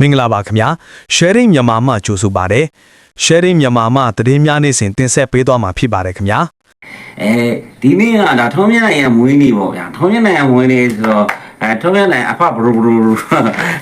မင်္ဂလာပါခင်ဗျာ sharing မြန်မာမှကြိုဆိုပါတယ် sharing မြန်မာမှသတင်းများနေ့စဉ်တင်ဆက်ပေးသွားမှာဖြစ်ပါတယ်ခင်ဗျာအဲဒီနေ့ကဒါထုံးမြတ်နိုင်ရဲ့မွေးနေ့ပေါ့ဗျာထုံးမြတ်နိုင်ရဲ့မွေးနေ့ဆိုတော့အဲထုံးမြတ်နိုင်အဖဘရူဘရူ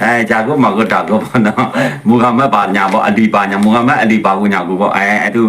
အဲဂျာကိုမကိုတာကိုပေါ့နော်မူဟမ္မဒ်ပါညာပေါ့အလီပါညာမူဟမ္မဒ်အလီပါကိုညာကိုပေါ့အဲအဲ့သူ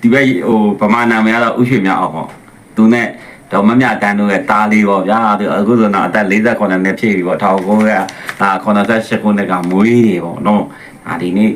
ဒီဘက်ဟိုဗမာနာမည်ကတော့ဥရွှေမြအောင်ပေါ့သူနဲ့ တော့မမြတန်းတို့ရဲ့တားလေးပေါ့ဗျာသူအခုဆိုတော့အသက်48နှစ်ပြည့်ပြီပေါ့1900အာ88ခုနှစ်ကမွေးနေပေါ့နော်အာဒီနေ့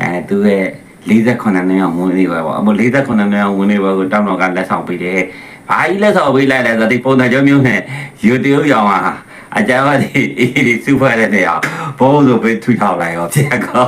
အဲသူရဲ့48နှစ်အောင်ဝင်နေပါပေါ့အမ48နှစ်အောင်ဝင်နေပါကိုတောင်းတော့ကလက်ဆောင်ပေးတယ်။ဘာကြီးလက်ဆောင်ပေးလိုက်လဲဆိုတော့ဒီပုံစံကြောမျိုးနဲ့ယူတရုပ်ရောင်ဟာအကြမ်းကဒီအေးဒီစုဖွဲ့တဲ့နေရာဘုံဆိုပေးထူထောင်လိုက်ရောပြန်ကော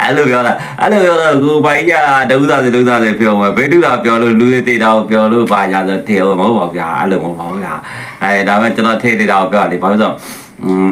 အဲ့လိုပြောတာအဲ့လိုပြောတော့ကိုပိုင်ကြီးကဒုသားစေဒုသားစေပြောမှာဘေးတူတာပြောလို့လူတွေတေတာကိုပြောလို့ပါကြဆိုတေမဟုတ်ပါဘူးဗျာအဲ့လိုမဟုတ်ပါဘူးဗျာအဲဒါပေမဲ့ကျွန်တော်ထေးတေတာကိုပြောတယ်ဘာလို့ဆိုတော့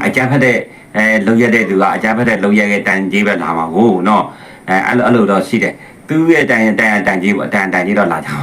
အကြမ်းဖက်တဲ့အဲလုံရတဲ့သူကအကြမ်းဖက်တဲ့လုံရရဲ့တန်ကြီးပဲလာမှာကိုနော်အဲအဲ့လိုအဲ့လိုတော့ရှိတယ်သူ့ရဲ့တန်တန်တန်ကြီးပေါ့တန်တန်ကြီးတော့လာကြမှာ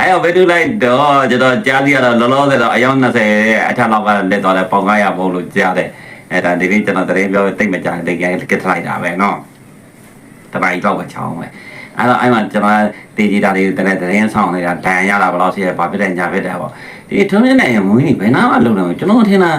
အဲ့တော့ဘယ်သူလိုက်တော့ကျွန်တော်ကြားသိရတော့လောလောဆယ်တော့အယောက်20ရဲ့အထက်လောက်ကလက်သွားတဲ့ပေါင်900ဘုံလို့ကြားတယ် အဲ့ဒါဒီနေ့ကျွန်တော်တရင်ပြောတိတ်မကြတိတ်ကြကစ်လိုက်တာပဲနော်တပိုင်တော့ပဲချောင်းပဲအဲ့တော့အဲ့မှာကျွန်တော်တေးကြည့်တာတွေတနေ့တရင်ဆောင်နေတာဒဏ်ရတာဘယ်လောက်ရှိရဘာဖြစ်တယ်ညာဖြစ်တယ်ပေါ့ဒီထုံးနေနိုင်မွေးနေဘယ်နာမှလုံတယ်ကျွန်တော်ထင်တာ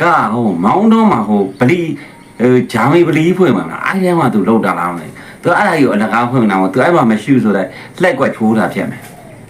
ကဟိုမောင်းတော့မှာဟိုပလီဟိုဂျာမီပလီဖွင့်မှာလားအဲ့ဒီမှာသူလောက်တာလားမသိသူအဲ့ဒါကြီးကိုအလကားဖွင့်တာမဟုတ်သူအဲ့မှာမရှိဆိုတဲ့လှက်ကွက်ချိုးတာဖြစ်မယ်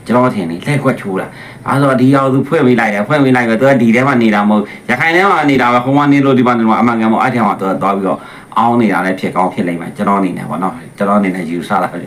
ကျွန်တော်ထင်နေလှက်ကွက်ချိုးတာအဲဆိုဒီရောက်သူဖွင့်ပေးလိုက်တယ်ဖွင့်ပေးလိုက်တော့သူကဒီထဲမှာနေတာမဟုတ်ရခိုင်ထဲမှာနေတာပဲဟိုကနေလို့ဒီမှာနေလို့အမှန်ကန်မို့အဲ့ထဲမှာသူကသွားပြီးတော့အောင်းနေတာလည်းဖြစ်ကောင်းဖြစ်လိမ့်မယ်ကျွန်တော်အနေနဲ့ပေါ့နော်ကျွန်တော်အနေနဲ့ယူဆတာပဲအဲ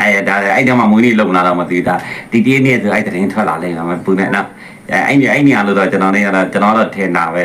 အဲဒါအဲ့ထဲမှာမွေးနေ့လုံလာတော့မသိတာဒီတည်းနေ့သူအဲ့တရင်ထွက်လာလိမ့်မယ်ပူနေနော်အဲအဲ့ဒီအဲ့ဒီအားလို့တော့ကျွန်တော်နေရတော့ကျွန်တော်တော့ထင်တာပဲ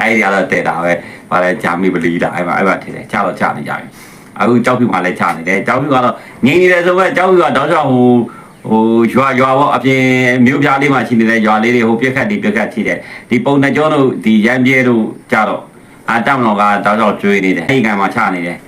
အဲ့ဒီအားတော့တဲ့တာပဲဗါလဲဂျာမီပလီတာအဲ့မှာအဲ့မှာထင်တယ်ချတော့ချနေကြပြီ အခုကြောက်ပြူမှာလည်းချနေတယ်ကြောက်ပြူကတော့ငြိမ်နေတယ်ဆိုပဲကြောက်ပြူကတော့ကြောက်ဟိုဟိုရွာရွာပေါ့အပြင်မြို့ပြလေးမှာရှိနေတဲ့ရွာလေးတွေဟိုပြက်ခတ်ဒီပြက်ခတ်ရှိတယ်ဒီပုံနှကြောတို့ဒီရမ်းပြဲတို့ကြတော့အာတမတော်ကတောက်တော့ကျွေးနေတယ်အဲ့ကံမှာချနေတယ်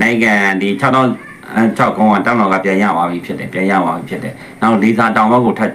နိုင်ငံဒီ6000 6ကုန်းကတောင်တော်ကပြန်ရသွားပြီဖြစ်တယ်ပြန်ရသွားပြီဖြစ်တယ်နောက်လေးစာတောင်ဘက်ကိုထပ်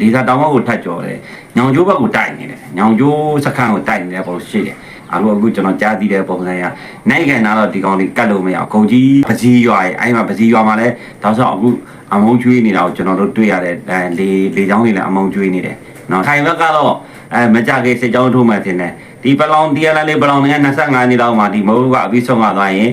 လေးစာတောင်ဘက်ကိုထပ်ကျော်တယ်ညောင်ကျိုးဘက်ကိုတိုက်နေတယ်ညောင်ကျိုးစခန်းကိုတိုက်နေတဲ့ပုံရှိတယ် အခုအခုကျွန်တော်ကြားသိတဲ့ပုံစံရနိုင်ငံနာတော့ဒီကောင်လေးကတ်လို့မရအောင်ကုန်ကြီးပကြီးရွာရဲ့အဲ့မှာပကြီးရွာမှာလည်းတောက်ဆောက်အခုအမုံကျွေးနေတာကိုကျွန်တော်တို့တွေ့ရတယ်အဲလေလေချောင်းတွေလည်းအမုံကျွေးနေတယ်နော်ထိုင်ဘက်ကတော့အဲမကြခင်စစ်ကြောင်းထိုးမှထင်တယ်ဒီပလောင်တရားလေးပလောင်တွေက25နှစ်လောက်မှဒီမဟုတ်ကအပြီးဆုံးသွားရင်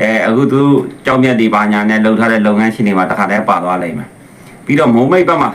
အဲအခုသူကြောင်မြတ်ဒီဘာညာနဲ့လှုပ်ထားတဲ့လုပ်ငန်းရှင်တွေမှာတခါတည်းပါသွားလိမ့်မယ်ပြီးတော့မုံမိတ်ဘက်မှာ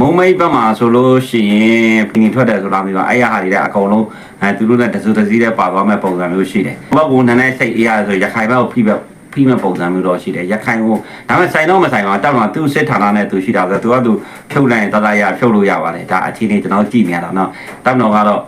မုံမိတ်ဘက်မှာဆိုလို့ရှိရင်ပြင်ထွက်တယ်ဆိုတာမျိုးကအဲ့ရဟာတွေတဲ့အကုန်လုံးအဲသူတို့နဲ့တစုတစည်းတဲ့ပါသွားမဲ့ပုံစံမျိုးရှိတယ်ဘက်ကိုနည်းနည်းစိတ်အေးရဆိုရခိုင်ဘက်ကိုဖိဘက်ဖိမဲ့ပုံစံမျိုးတော့ရှိတယ်ရခိုင်ကိုဒါပေမဲ့ဆိုင်တော့မဆိုင်ပါတောက်တော့သူစစ်ဌာနနဲ့သူရှိတာဆိုတော့သူကသူဖြုတ်လိုက်ရင်တသားရဖြုတ်လို့ရပါတယ်ဒါအခြေအနေကျွန်တော်ကြည့်နေရတာနော်တောက်တော့ကတော့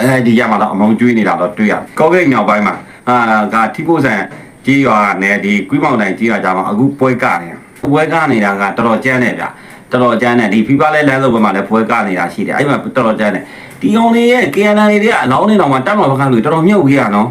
အဲဒီရမှာတော့အမုံကျွေးနေတာတော့တွေ့ရတယ်ကောကိတ်မြောက်ပိုင်းမှာအာကထိဖို့ဆန်ကြီးရွာနဲ့ဒီကွီးမောင်တိုင်ကြီးရွာကြမှာအခုပွဲကနေပွဲကနေတာကတော်တော်ကျန်းတယ်ဗျ တော်တော်ကျန်းတယ်ဒီဖီဖာလဲလမ်းစုံဘက်မှာလည်းပွဲကနေတာရှိတယ်အဲ့မှာတော်တော်ကျန်းတယ်ဒီကောင်လေးရဲ့ KNL တွေကအလောင်းနေတော့မှတက်မှာပခန်းလို့တော်တော်မြုပ်ဝေးရနော်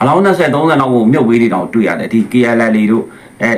အလောင်း20 30လောက်ကိုမြုပ်ဝေးနေတော့တွေ့ရတယ်ဒီ KNL တွေတို့အဲ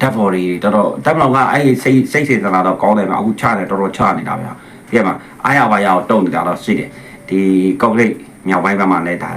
ဓာတ်ဖော်တွေတော်တော်တက်မလောက်ကအဲ့စိတ်စိတ်စေတနာတော့ကောင်းတယ်ဗျအခုချတယ်တော်တော်ချနေတာဗျပြည့်မှာအားရပါရအောင်တုံနေတာတော့ရှိတယ်ဒီကောက်လိတ်မြောက်ပိုင်းဘက်မှာလည်းဒါ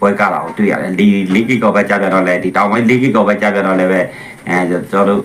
ပွဲကလာကိုတွေ့ရတယ်လီလီကီကောပဲကြားပြတော့လဲဒီတောင်ပိုင်းလီကီကောပဲကြားပြတော့လဲပဲအဲကျွန်တော်တို့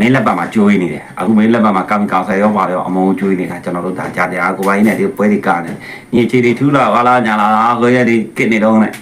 မင်းလက်ပတ်မှာကျွေးနေတယ်အခုမင်းလက်ပတ်မှာကမ်ကာဆယ်ရောပါတော့အမုံကျွေးနေတာကျွန်တော်တို့ဒါကြားတယ်အကိုပိုင်းနဲ့ဒီပွဲတွေကနေညချီတွေထူးလာဟာလာညာလာကိုရဒီကစ်နေတော့နဲ့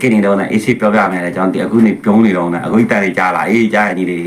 ကစ်နေတော့နဲ့အေးစီပြောပြမယ်လေကျွန်တော်ဒီအခုနေပြုံးနေတော့နဲ့အခုတန်နေကြားလာအေးကြားရညီတွေ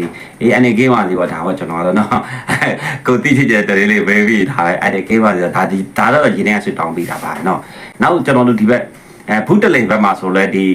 အေးအနေကင်းပါစီပေါ့ဒါပေါ့ကျွန်တော်တော့နော်ကိုတိချစ်တဲ့တရေလေးဘေဘီဒါပဲအဲ့ဒီကင်းပါစီဒါဒီဒါတော့ရင်းနေဆွတောင်းပြီးတာပါနော်နောက်ကျွန်တော်တို့ဒီဘက်အဲဖုတလိန်ဘက်မှာဆိုလဲဒီ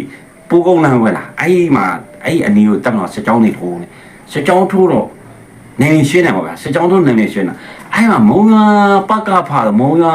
ပူကုန်းလမ်းဝဲလာအဲ့ဒီမှာအဲ့ဒီအနီကိုတက်တော့စကြောင်းနေထိုးနေ စကြောင်းထိုးတော့နေနေရှင်းတယ်ပေါ့ဗျာစကြောင်းထိုးနေနေရှင်းတာအဲ့မှာမုံရွာပကဖာမုံရွာ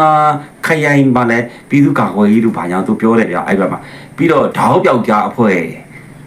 ခရိုင်ပါလဲပြည်သူ့ကာကွယ်ရေးတို့ဘာညာသူပြောတယ်ဗျာအဲ့ဘက်မှာပြီးတော့ဓာတ်ပြောက်ကြားအဖွဲ့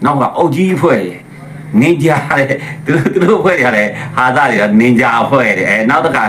နောက်ကအုတ်ကြီးအဖွဲ့နင်ဂျာတဲ့သူတို့သူတို့အဖွဲ့တွေရတယ်ဟာသားတွေကနင်ဂျာအဖွဲ့တဲ့အဲနောက်တစ်ခါ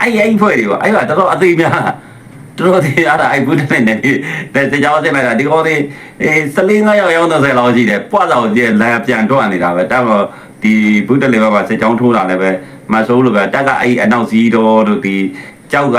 အဲ့အဲ့အဖွဲ့တွေပေါ့အဲ့ကတော်တော်အသေးများတော်တော်သေးအဲ့ဒါအဲ့ဘူးတဲ့နဲ့တဲ့ကြောင်းစင်မဲ့ဒီကောင်တွေအဲစလင်းငါရောက်ရောက်30လောက်ရှိတယ်ပွားဆောင်ကျလမ်းပြန်ထွက်နေတာပဲတောက်တော့ ဒီဘူးတလေဘက်မှာစကြောင်းထိုးတာလည်းပဲမဆိုးလို့ပဲတက်ကအဲ့အနောက်စီးတော်တို့ဒီကြောက်က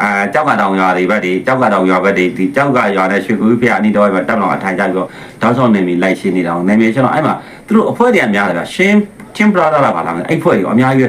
အာကြောက်ကတောင်ရွာတွေဘက်ဒီကြောက်ကတောင်ရွာဘက်ဒီဒီကြောက်ကရွာနဲ့ရွှေကူဖျားအနီးတော့ပဲတက်မတော်အထိုင်ကြပြီးတော့တောက်ဆောင်နေပြီလိုက်ရှင်းနေတာအောင်နေမြေကျွန်တော်အဲ့မှာသူတို့အဖွဲ့တွေကများတယ်ဗျရှင်းချင်းပရာဒါလာပါလားအဲ့ဖွဲ့တွေအများကြီးပဲ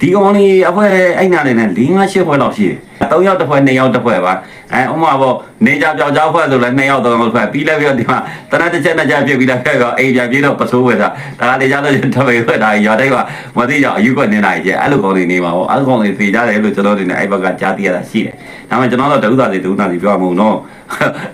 ဒီကောင်လေးအဖွဲ့အဲ့နာနေနဲ့၄၅၈ဖွဲ့လောက်ရှိတယ်၃ယောက်တစ်ဖွဲ့၂ယောက်တစ်ဖွဲ့ပါအဲဥမာပေါ့နေကြပြောက်ကြောက်ဖွဲ့ဆိုလဲ၂ယောက်၃ယောက်ဖွဲ့ပြီးလဲပြီးတော့ဒီမှာတနက်တစ်ချက်နှစ်ချက်ပြစ်ပြီးတော့ဖက်တော့အိမ်ပြန်ပြေးတော့ပစိုးဝယ်တာဒါကနေကြတော့တပည့်ဖွဲ့တာရွာတိုင်းကမသိကြအယူကနေနိုင်ကျအဲ့လိုကောင်လေးနေပါပေါ့အဲ့လိုကောင်လေးသိကြတယ်လို့ကျွန်တော်တို့နေအဲ့ဘက်ကကြားသိရတာရှိတယ်ဒါမှကျွန်တော်တို့တဥသာစီတဥသာစီပြောမှာမဟုတ်နော်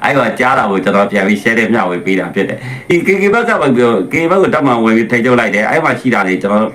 အဲ့ကကြားတာကိုကျွန်တော်ပြန်ပြီး share တဲ့မျှဝေပေးတာဖြစ်တယ်ဒီ KK ဘက်ကပြော KK ဘက်ကိုတက်မှဝင်ပြီးထိချုပ်လိုက်တယ်အဲ့မှာရှိတာလေကျွန်တော်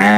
အဲ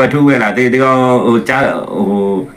ကွက်ထူးဝင်လာတေးတောဟိုကြားဟို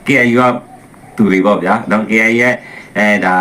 KNU ကသူတွေပေါ့ဗျာတော့ KNU ရဲ့အဲဒါ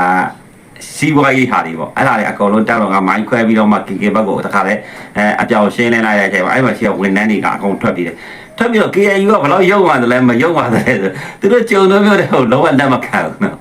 စီးပွားရေးဟာတွေပေါ့အဲ့ဒါတွေအကုန်လုံးတက်တော့ကမိုင်းခွဲပြီးတော့မှ KK ဘက်ကိုတခါလဲအဲအပြောင်ရှင်းလင်းလိုက်တဲ့အချိန်မှာအဲ့မှာရှိတဲ့ဝန်ထမ်းတွေကအကုန်ထွက်ပြီးတယ်ထွက်ပြီးတော့ KNU ကဘယ်လောက်ရုံသွားတယ်လဲမရုံသွားတယ်ဆိုသူတို့ကြုံလို့ပြောတယ်ဟိုလုံးဝလက်မခံဘူးနော်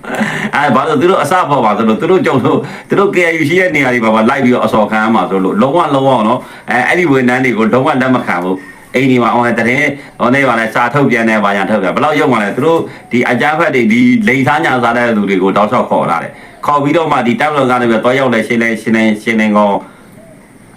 အဲဘာလို့သူတို့အစပေါ်ပါဆိုလို့သူတို့ကြုံလို့သူတို့ KNU ရှိတဲ့နေရာတွေပါပါလိုက်ပြီးတော့အစော်ခံရမှာဆိုလို့လုံးဝလုံးဝနော်အဲအဲ့ဒီဝန်ထမ်းတွေကိုလုံးဝလက်မခံဘူး အိမ်ဒီမှာအောင်တဲ့တဲ့ဟိုနေပါလဲစာထုတ်ပြန်နေပါညာထုတ်ပြန်ဘယ်လောက်ရုံသွားလဲသူတို့ဒီအကြမ်းဖက်တွေဒီလိန်သားညာစားတဲ့လူတွေကိုတောက်လျှောက်ခေါ်လာတယ်ခေါ်ပြီးတော့မှဒီတပ်လောကနေပြီးတော့ရောက်လဲရှင်းလဲရှင်းလဲရှင်းနေကော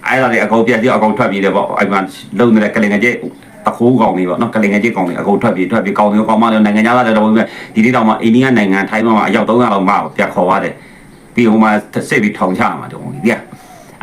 အဲ့ဒါတွေအကုန်ပြတ်ပြီးအကုန်ထွက်ပြေးတယ်ပေါ့အဲ့မှာလုံနေတဲ့ကလင်ငယ်ကြီးတခိုးကောင်လေးပေါ့နော်ကလင်ငယ်ကြီးကောင်လေးအကုန်ထွက်ပြေးထွက်ပြေးကောင်လေးကောင်မလေးနိုင်ငံသားတွေတော့ဒီနေ့တော့မှအိန္ဒိယနိုင်ငံထိုင်းမှာအယောက်300လောက်မှပြတ်ခေါ်ရတယ်ပြီးဟိုမှာစစ်ပြီးထောင်ချမှာတုံးကြီးပြ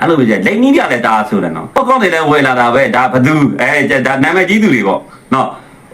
အဲ့လိုပဲလိန်ကြီးပြလည်းတားဆိုတယ်နော်ပေါ့ကောင်းနေလဲဝယ်လာတာပဲဒါဘသူအဲဒါနာမည်ကြီးသူတွေပေါ့နော်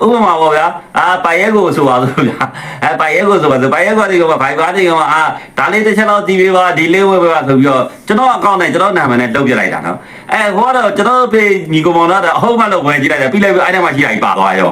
ဥပမာပေါ့ဗျာအာပိုင်ရဲကိုဆိုပါလို့ဗျာအဲပိုင်ရဲကိုဆိုပါဆိုပိုင်ရဲကိုဒီကဘိုင်ဘာဒီကအာဒါလေးတစ်ချက်တော့တီးပေးပါဒီလေးဝယ်ပေးပါဆိုပြီးတော့ကျွန်တော်အကောင့်နဲ့ကျွန်တော်နာမည်နဲ့တုတ်ပြလိုက်တာနော်အဲဟိုကတော့ကျွန်တော်ဖေးညီကောင်မောင်တော့အဟုတ်မှလို့ဝယ်ကြည့်လိုက်တယ်ပြီးလိုက်ပြီးအဲ့ထဲမှာရှိတာကြီးပါသွားရော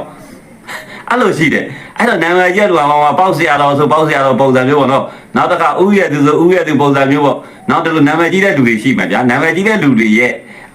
အဲ့လိုရှိတယ် အဲ့တော့နာမည်ကြီးတို့ကဘာမှပေါက်ဆရာတော်ဆိုပေါက်ဆရာတော်ပုံစံမျိုးပေါ့နော်နောက်တစ်ခါဥရသူဆိုဥရသူပုံစံမျိုးပေါ့နောက်တစ်လူနာမည်ကြီးတဲ့လူတွေရှိမှာဗျာနာမည်ကြီးတဲ့လူတွေရဲ့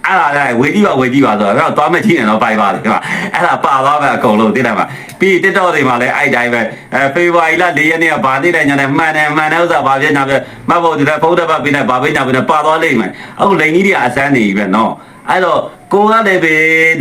အဲ့ဒါလည်းဝေကြီးပါဝေကြီးပါဆိုတော့တော့သွားမကြည့်နဲ့တော့ပိုက်ပါလေဒီမှာအဲ့ဒါပါသွားမယ်အကုန်လုံးသိတယ်မှာပြီး TikTok တွေမှာလည်းအဲ့တိုင်းပဲအဲဖေဖော်ဝါရီလ၄ရက်နေ့ကဗာသိတယ်ညာနဲ့မှန်တယ်မှန်တယ်ဥစ္စာဗာပြညာပဲမှတ်ဖို့ဒီတဲ့ဖုန်းတက်ပါပြီးနေဗာပိညာပြီးနေပါသွားလိမ့်မယ်အခုလိန်ကြီးတွေကအစမ်းနေပြီပဲနော်အဲ့တော့ ကိုကလည်းပဲ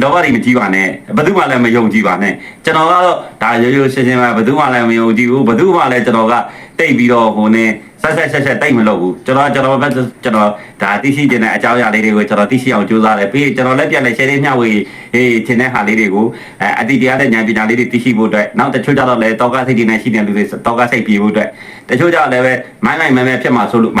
လောဘတွေမကြည့်ပါနဲ့ဘယ်သူမှလည်းမယုံကြည်ပါနဲ့ကျွန်တော်ကတော့ဒါရိုးရိုးရှင်းရှင်းပဲဘယ်သူမှလည်းမယုံကြည်ဘူးဘယ်သူမှလည်းကျွန်တော်ကတိတ်ပြီးတော့ဟိုနေဆက်ဆက်ဆက်ဆက်တိတ်မလုပ်ဘူးကျွန်တော်ကျွန်တော်ပဲကျွန်တော်ဒါသိရှိခြင်းတဲ့အကြောင်းအရာလေးတွေကိုကျွန်တော်သိရှိအောင်ကြိုးစားတယ်ပြီးကျွန်တော်လည်းပြန်လဲ share လေးမျှဝေဟေးထင်တဲ့ဟာလေးတွေကိုအဲအတိတရားတဲ့ဉာဏ်ပညာလေးတွေသိရှိဖို့အတွက်နောက်တချို့ကြတော့လည်းတောကစိတ်တွေနဲ့ရှိတဲ့လူတွေတောကစိတ်ပြေဖို့အတွက်တချို့ကြတော့လည်းပဲမိုင်းမိုင်းမဲမဲဖြစ်မှာဆိုလို့မ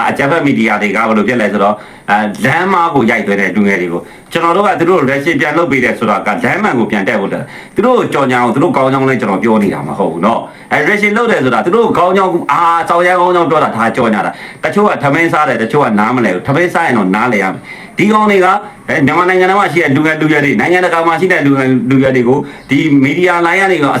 အကြမ်းဖက်မီဒီယာတွေကဘယ်လိုဖြစ်လဲဆိုတော့အဲလမ်းမကိုရိုက်သွဲတဲ့လူငယ်တွေကိုကျွန်တော်တို့ကသူတို့ reaction ပြန်လုပ်ပေးတယ်ဆိုတော့ကလမ်းမှန်ကိုပြန်တက်ဖို့တက်သူတို့ကြော်ညာအောင်သူတို့ကောင်းကြောင်းလဲကျွန်တော်ပြောနေတာမဟုတ်ဘူးเนาะအဲ reaction လုပ်တယ်ဆိုတာသူတို့ကောင်းကြောင်းအာစောင်းရကောင်းကြောင်းပြောတာဒါကြော်ညာတာတချို့ကထမင်းစားတယ်တချို့ကနားမလဲဘူးထမင်း ်းစားရင်တော့နားလဲရမယ်ဒီကောင်တွေကအဲမြန်မာနိုင်ငံထဲမှာရှိတဲ့လူငယ်လူရွယ်တွေနိုင်ငံတကာမှာရှိတဲ့လူငယ်လူရွယ်တွေကိုဒီမီဒီယာလိုင်းကနေတော့အ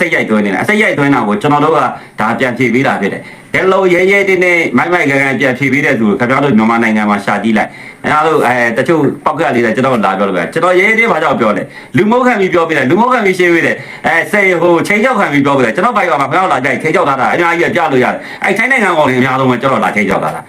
စိတ်ရိုက်သွင်းနေတယ်အစိတ်ရိုက်သွင်းတာကိုကျွန်တော်တို့ကဒါပြန်ဖြေပေးတာဖြစ်တယ်ဒီလိုရဲရဲတင်းနဲ့မိုက်မိုက်ကန်ကန်ပြန်ဖြေပေးတဲ့သူကိုခင်ဗျားတို့မြန်မာနိုင်ငံမှာရှာကြည့်လိုက်အဲအားလို့အဲတချို့ပောက်ကလေးတွေကျွန်တော်လာပြောလို့ပဲကျွန်တော်ရဲရဲတင်းဘာကြောင့်ပြောလဲလူမုတ်ခံပြီးပြောပြတယ်လူမုတ်ခံပြီးရှင်းပေးတယ်အဲစေဟိုချိန်ချောက်ခံပြီးပြောပြတယ်ကျွန်တော်ဘိုက်ပါမှာခင်ဗျားတို့လာကြိုက်ချိန်ချောက်ထားတာအများကြီးပြလို့ရတယ်အဲထိုင်းနိုင်ငံကောင်တွေအများဆုံးပဲကျွန်တော်လာချိန်ချောက်ထားတာ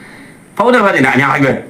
ဖုန်းနံပါတ်တွေနဲ့အများကြီးပဲ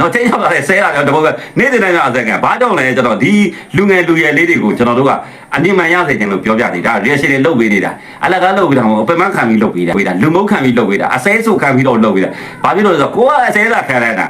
တော့ချိန်ရောက်လာတဲ့ဆဲလာတော့တပုတ်ကနေ့တိုင်းမှာအစက်ကဘာကြောင့်လဲကျွန်တော်ဒီလူငယ်လူရွယ်လေးတွေကိုကျွန်တော်တို့ကအမြင်မှန်ရစေခြင်းလို့ပြောပြနေတာ reaction တွေလုပ်ပေးနေတာအလကားလုပ်ပေးတာမဟုတ်အပင်မခံပြီးလုပ်ပေးတာဝေးတာလူမုတ်ခံပြီးလုပ်ပေးတာအစဲဆုပ်ခံပြီးတော့လုပ်ပေးတာဘာဖြစ်လို့လဲဆိုတော့ကိုကအစဲလာခံရတာ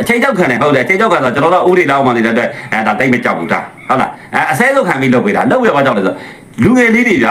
အချိန်ကြောက်ခံတယ်ဟုတ်တယ်အချိန်ကြောက်ခံဆိုကျွန်တော်တို့ဥတွေလောက်မှနေတဲ့အတွက်အဲဒါတိတ်မကြောက်ဘူးဒါဟုတ်လားအဲအစဲဆုပ်ခံပြီးလုပ်ပေးတာလုပ်ရပါကြောက်လဲဆို လူငယ်လေးတွေက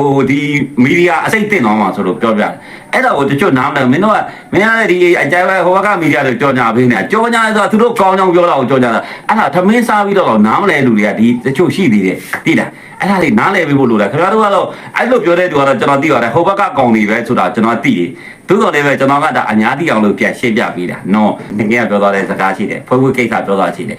ဟိုဒီမီဒီယာအစိတ်တင်သွားမှာဆိုလို့ပြောပြတယ်အဲ့တော့တချို့နားမလဲမင်းတို့ကမင်းကလည်းဒီအကြိုက်ပဲဟိုဘက်ကမီဒီယာတွေကြော်ညာပေးနေတာကြော်ညာဆိုတော့သူတို့ကောင်းကြောင်းပြောတာကိုကြော်ညာတာအဲ့ဒါသမင်းစားပြီးတော့နားမလဲလူတွေကဒီတချို့ရှိသေးတယ်သိလားအဲ့ဒါလေးနားလဲပေးဖို့လိုတယ်ခင်ဗျားတို့ကတော့အဲ့လိုပြောတဲ့သူကတော့ကျွန်တော်သိပါတယ်ဟိုဘက်ကကောင်းနေပဲဆိုတာကျွန်တော်သိတယ်သို့တော်လည်းပဲကျွန်တော်ကဒါအများသိအောင်လို့ပြန်ရှင်းပြပေးတာနော်ငငယ်ပြောသွားတဲ့စကားရှိတယ်ဖွေးဖွေးကိစ္စပြောသွားရှိတယ်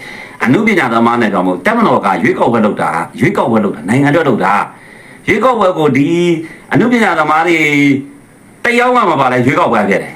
အနုပညာသမားနဲ့တော့မဟုတ်တက်မတော်ကရွေးကောက်ပွဲလုပ်တာရွေးကောက်ပွဲလုပ်တာနိုင်ငံတော်လုပ်တာရွေးကောက်ပွဲကိုဒီအနုပညာသမားတွေတယောက်မှမပါလဲရွေးကောက်ပွဲဖြစ်တယ်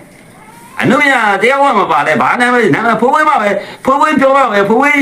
အနုပညာတယောက်မှမပါလဲဘာနာမည်နာမည်ဖိုးဖွေးမှပဲဖိုးဖွေးပြောမှပဲဖိုးဖွေး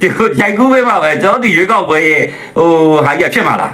ဒီကိုရိုက်ကူးပေးမှပဲကျွန်တော်ဒီရွေးကောက်ပွဲရဲ့ဟိုဟာကြီးဖြစ်မှာလား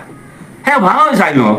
ဟဲ့ဘာလို့ဆိုင်လို့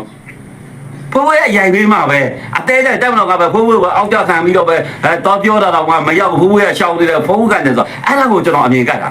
ဖိုးဝဲအရိုင်ပေးမှပဲအသေးတဲ့တက်မလို့ကပဲဖိုးဝဲကအောက်ကြခံပြီးတော့ပဲအဲတော့ပြောတာတော့ကမရောက်ဘူးဖိုးဝဲကရှောင်းနေတယ်ဖုန်းကန်နေဆိုအဲ့ဒါကိုကျွန်တော်အမြင်ကတ်တာ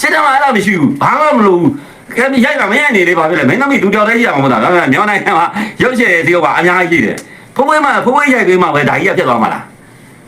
စစ်တမ်းမှာအဲ့ဒါမရှိဘူးဘာမှမလုပ်ဘူးကဲဒီရိုက်ပါမင်းအနေလေးပါဖြစ်လေမင်းသမီးဒူတော်လေးရအောင်မဟုတ်လားမြောင်းနိုင်ငံမှာရုပ်ရှင်တွေစီကပါအများကြီးရှိတယ်ဖိုးဖွေးမှာဖိုးဖွေးရိုက်ပေးမှာပဲဒါကြီးကဖြစ်သွားမှာလား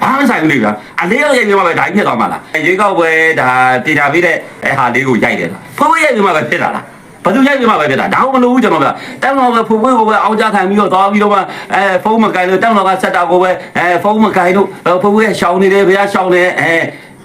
ဘာမှဆိုင်ဘူးလေဗျာအလေးရောက်ရိုက်ပေးမှာပဲဒါကြီးဖြစ်သွားမှာလားရေကောက်ပွဲဒါတေတာပေးတဲ့အဲဟာလေးကိုရိုက်တယ်ဖိုးဖွေးရိုက်ပေးမှာပဲဖြစ်တာလား ဘာသူရိုက်ပေးမှာပဲဖြစ်တာဒါမှမလို့ဘူးကျွန်တော်ဗျာတောင်းတော့ပဲဖိုးဖွေးကိုပဲအောင်းကြခံပြီးတော့သွားပြီးတော့မှအဲဖုန်းမကင်လို့တောင်းတော့ကဆက်တာကိုပဲအဲဖုန်းမကင်လို့ဖိုးဖွေးရှောင်းနေတယ်ဗျာရှောင်းနေအဲ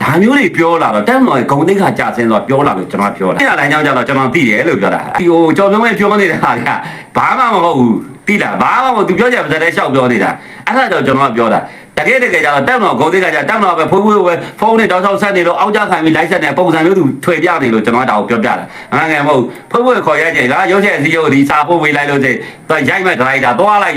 ဒါမျိုးတွေပြောလာတော့တက်မတော်ဂုံသိက္ခာကြဆင်းတော့ပြောလာလို့ကျွန်တော်ပြောတာအဲ့ဒါတိုင်းကြောင့်ကျတော့ကျွန်တော်သိတယ်လို့ပြောတာဒီဟိုကြော်လုံးမဲ့ပြောနေတာဟာကဘာမှမဟုတ်ဘူးသိလားဘာမှမဟုတ်သူပြောကြပါစတဲ့ရှောက်ပြောနေတာအဲ့ဒါကြောင့်ကျွန်တော်ပြောတာ တကယ်တကယ်ကျတော့တက်မတော်ဂုံသိက္ခာကြတက်မတော်ပဲဖိုးဖိုးပဲဖုန်းနဲ့တောက်ချောက်ဆက်နေလို့အောက်ကြခံပြီးလိုက်ဆက်တဲ့ပုံစံမျိုးသူထွေပြနေလို့ကျွန်တော်ဒါကိုပြောပြတာငါငယ်မဟုတ်ဖိုးဖိုးခေါ်ရကြလားရုပ်ချက်စီကိုဒီစာပို့ဝေးလိုက်လို့စိသူရိုက်မဲ့ဒရိုက်တာသွားလိုက်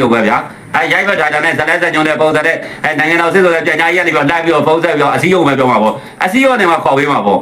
ရုပ်ပဲဗျာအဲရိုက်မဲ့ဒရိုက်တာနဲ့ဇလက်ဆက်ညွန်တဲ့ပုံစံနဲ့အဲနိုင်ငံတော်စစ်ဆိုတဲ့ပြန်ကြားကြီးကနေပြီးလိုက်ပြီးတော့ဖုန်းဆက်ပြီးတော့အစည်းအရုံးပဲပြောမှာပေါ့အစည်းအရုံးနဲ့မှခေါ်ပေးမှာပေါ့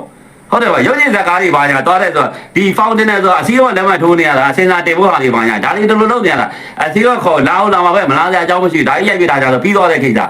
ဟုတ်တယ်ဗျရုပ်ရှင်ဇာတ်ကားတွေပါညာသွားတဲ့ဆိုဒီ fountain နဲ့ဆိုအစည်းအရုံးလက်မှတ်ထိုးနေရတာအစင်စာတင်ဖို့ဟာတွေပါညာဒါတွေတော်တော်လုပ်နေရတာအစည်းအရုံးခေါ်လာအောင်လာမှာပဲမလားစရာအကြောင်းမရှိဘူးဒါကြီးရိုက်ပြတာကြတော့ပြီးသွားတဲ့ခိစ္စ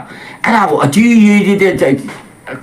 အဲ့ဒါကိုအကြီးကြီးတဲ့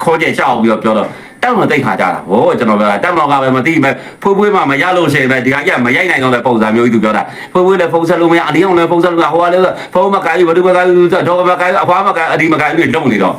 ခေါ်ကြရှောက်ပြီးတော့ပြောတော့တောက်တော့တိတ်ခါကြတာဟောကျွန်တော်ပြောတာတောက်တော့ကပဲမသိမဲ့ဖိုးဖွေးမှမရလို့ရှိရင်ပဲဒီကကြီးမရိုက်နိုင်တော့တဲ့ပုံစံမျိုးကြီးသူပြောတာဖိုးဖွေးလည်းဖုန်းဆက်လို့မရအဒီအောင်လည်းဖုန်းဆက်လို့မရဟိုကလည်းဖုန်းမကိုင်းဘူးဘယ်သူမကိုင်းဘူးတော့မကိုင်းအဖွားမကိုင်းအဒီမကိုင်းဘူးလုံနေတော့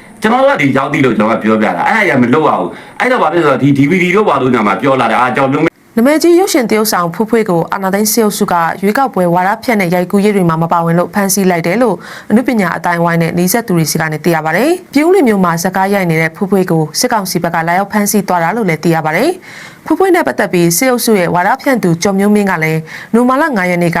ကျွန်တော်တို့ကဒီကြောင်းတိလို့ကျွန်တော်ကပြောပြတာအဲ့ဒါရမလို့အောင်အဲ့တော့ဘာဖြစ်လို့ဆိုတော့ဒီ DVD တို့ဘာလို့ညာမှာပြောလာတာအာကြောင့်လုံး နမဲကြီးရုပ်ရှင်တရုတ်ဆောင်ဖူးဖွေးကိုအာနာသိန်းစေအုပ်စုကရွေးကောက်ပွဲဝါရဖြတ်နဲ့ရိုက်ကူးရေးတွေမှာမပါဝင်လို့ဖမ်းဆီးလိုက်တယ်လို့အနုပညာအတိုင်းဝိုင်းနဲ့နေဆက်သူတွေစီကနေသိရပါတယ်။ပြည်ဦးလွင်မြို့မှာဇက်ကားရိုက်နေတဲ့ဖူးဖွေးကိုစစ်ကောင်စီဘက်ကလာရောက်ဖမ်းဆီးသွားတာလို့လည်းသိရပါတယ်။ဖူးဖွေးနဲ့ပတ်သက်ပြီးစေအုပ်စုရဲ့ဝါရဖြန့်သူကျော်မျိုးမင်းကလည်းနိုမာလာ9ရက်နေ့က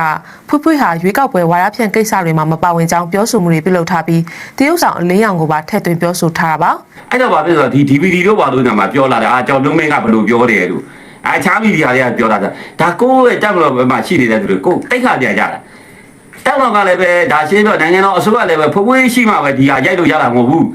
ဖူးဖွေးဟာရွေးကောက်ပွဲဝါရဖြန့်ကိစ္စတွေမှာမပါဝင်ကြောင်းပြောဆိုမှုတွေပြုလုပ်ထားပြီးတရုတ်ဆောင်အလင်းရောင်ကိုပါထည့်သွင်းပြောဆိုထားတာပါ။အဲ့တော့ဘာဖြစ်လို့လဲဆိုတော့ဒီ DVD တို့ဘာလို့ညာမှာပြောလာတာအာကြောင့်လုံးမင်းကဘယ်လိုပြောတယ်လို့ အခြားမီဒီယာတွေကပြောတာဆိုဒါကိုယ့်ရဲ့တက်မလို့ဘယ်မှာရှိနေတဲ့သူတွေကိုယ်တိတ်ခါပြန်ကြတာတက်တော့ကလည်းပဲဒါရှင်းတော့နိုင်ငံတော်အစိုးရလည်းပဲဖွဖွေးရှိမှပဲဒီဟာရိုက်လို့ရတာမဟုတ်ဘူး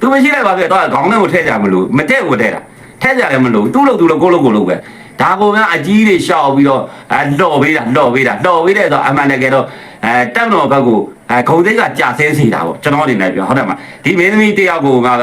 သူမရှိလိုက်ပါပဲတော့ခေါင်းထဲကိုထည့်ကြမလို့မထည့်ဘူးထည့်တာထည့်ကြလည်းမလို့သူ့လို့သူ့လို့ကိုယ့်လို့ကိုယ်လို့ပဲဒါကိုများအကြီးတွေရှောက်ပြီးတော့အဲလော်ပေးတာလော်ပေးတာလော်ပေးတဲ့ဆိုအမှန်တကယ်တော့အဲတက်တော်ဘက်ကိုအဲခုံသိန်းကကြာဆဲစီတာပေါ့ကျွန်တော်အနေနဲ့ပြောဟုတ်တယ်မဒီမင်းသမီးတယောက်ကိုငါက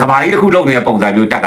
ကဘာကြီးတစ်ခုလုပ်နေတဲ့ပုံစံမျိုးတက်က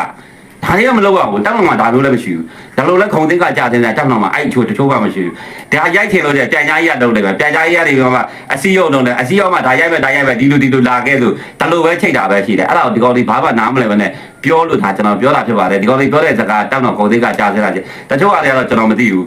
ဒါတွေကမလုပ်ရဘူးတက်မှမှာဒါမျိုးလည်းမရှိဘူးဒါလိုလဲခုံသိန်းကကြာတဲ့တက်မှမှာအဲ့ချိုတချိုးကမရှိဘူးဒါရိုက်ထင်လို့တဲ့ပြန်ကြားကြီးကလုပ်တယ်ပဲပြန်ကြားကြီးကနေပြီးမှအစီရုံတော့တယ်အစီရုံမှာဒါရိုက်မဲ့ဒါရိုက်မဲ့ဒီလိုဒီလိုလာခဲ့ဆိုဒါလိုပဲချိန်တာပဲရှိတယ်အဲ့ဒါကိုဒီကောင်လေးဘာမှနားမလည်ဘဲနဲ့ပြောလို့ဒါကျွန်တော်ပြောတာဖြစ်ပါတယ်ဒီကောင်လေးပြောတဲ့စကားတက်တော့ခုံသိန်းကကြာစဲတာချင်းတချို့ကလည်းတော့ကျွန်တော်မသိဘူး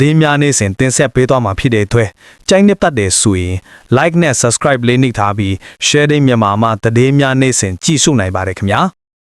တည်င်းများနေစဉ်တင်ဆက်ပေးသွားမှာဖြစ်တဲ့အတွက်ကြိုက်နှစ်ပတ်တယ်ဆိုရင် like နဲ့ subscribe လေးနှိပ်ထားပြီး sharing မြန်မာမှာတည်င်းများနေစဉ်ကြည့်ရှုနိုင်ပါတယ်ခင်ဗျာ